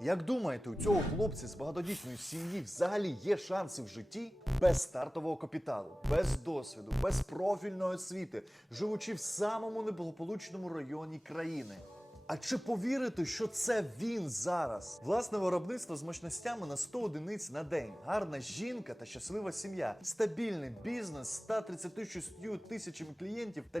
Як думаєте, у цього хлопця з багатодітної сім'ї взагалі є шанси в житті без стартового капіталу, без досвіду, без профільної освіти, живучи в самому неблагополучному районі країни? А чи повірите, що це він зараз? Власне виробництво з мощностями на 100 одиниць на день, гарна жінка та щаслива сім'я, стабільний бізнес з 136 тисячами клієнтів та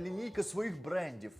лінійка своїх брендів.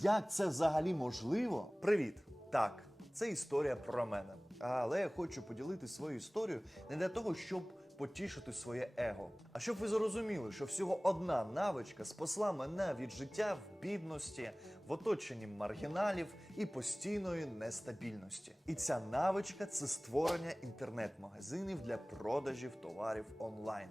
Як це взагалі можливо? Привіт! Так, це історія про мене. Але я хочу поділити свою історію не для того, щоб потішити своє его. А щоб ви зрозуміли, що всього одна навичка спасла мене від життя в бідності, в оточенні маргіналів і постійної нестабільності. І ця навичка це створення інтернет-магазинів для продажів товарів онлайн.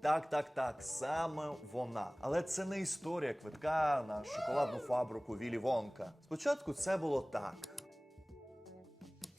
Так, так, так, саме вона. Але це не історія квитка на шоколадну фабрику Вілі Вонка. Спочатку це було так.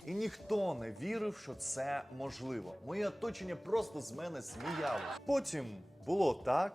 І ніхто не вірив, що це можливо. Моє оточення просто з мене сміяло. Потім було так.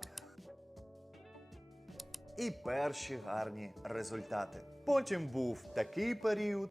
І перші гарні результати. Потім був такий період.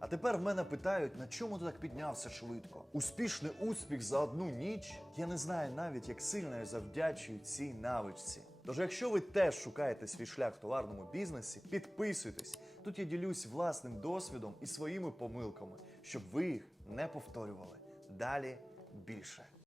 А тепер в мене питають, на чому ти так піднявся швидко? Успішний успіх за одну ніч. Я не знаю навіть, як сильно я завдячую цій навичці. Тож, якщо ви теж шукаєте свій шлях в товарному бізнесі, підписуйтесь. Тут я ділюсь власним досвідом і своїми помилками, щоб ви їх не повторювали. Далі більше.